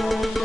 Thank you.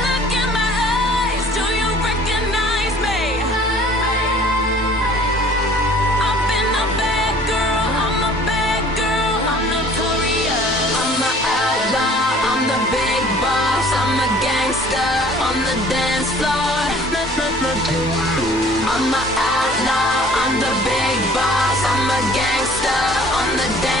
I'm a outlaw, I'm the big boss, I'm a gangster on the dance.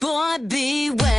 Boy, beware.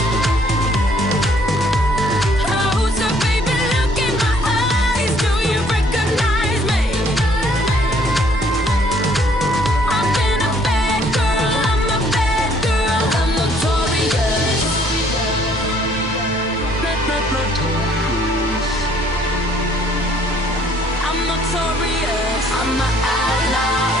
notorious. I'm an outlaw.